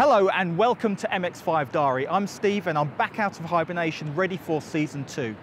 Hello and welcome to MX5 Diary. I'm Steve and I'm back out of hibernation ready for season two.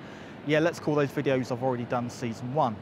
Yeah, let's call those videos I've already done season one.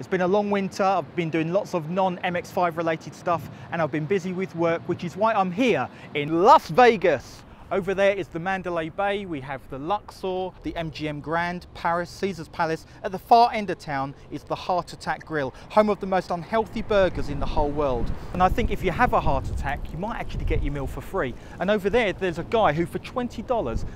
It's been a long winter, I've been doing lots of non-MX5 related stuff and I've been busy with work, which is why I'm here in Las Vegas. Over there is the Mandalay Bay, we have the Luxor, the MGM Grand, Paris, Caesar's Palace. At the far end of town is the Heart Attack Grill, home of the most unhealthy burgers in the whole world. And I think if you have a heart attack, you might actually get your meal for free. And over there, there's a guy who for $20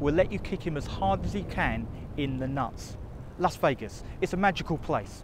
will let you kick him as hard as he can in the nuts. Las Vegas, it's a magical place.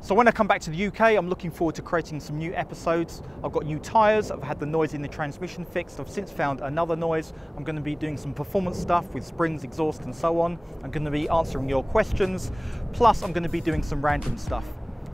So when I come back to the UK, I'm looking forward to creating some new episodes. I've got new tyres, I've had the noise in the transmission fixed, I've since found another noise. I'm going to be doing some performance stuff with springs, exhaust and so on. I'm going to be answering your questions, plus I'm going to be doing some random stuff.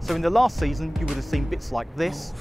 So in the last season, you would have seen bits like this.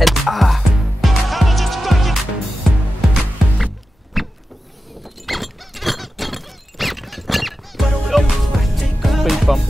And ah!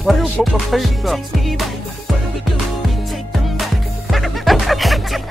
Speed bump. Where do I put my pizza?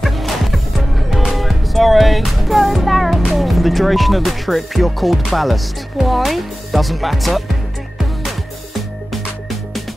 Sorry. So embarrassing. For the duration of the trip, you're called ballast. Why? Doesn't matter.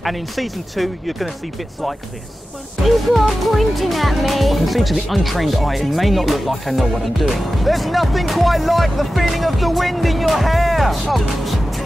And in season two, you're going to see bits like this. People are pointing at me. I can see to the untrained eye, it may not look like I know what I'm doing. There's nothing quite like the feeling of the wind in your hair. Oh,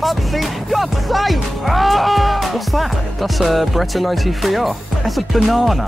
Tubsy, God's sake! Ah! What's that? That's a Beretta 93R. That's a banana.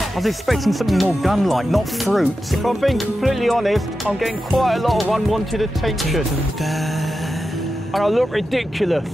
I was expecting something more gun-like, not fruit. If I'm being completely honest, I'm getting quite a lot of unwanted attention. And I look ridiculous.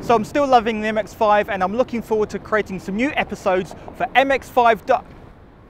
So I'm still loving the MX-5 and I'm looking forward to creating some new episodes for MX-5. Du-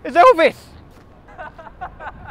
Is Elvis?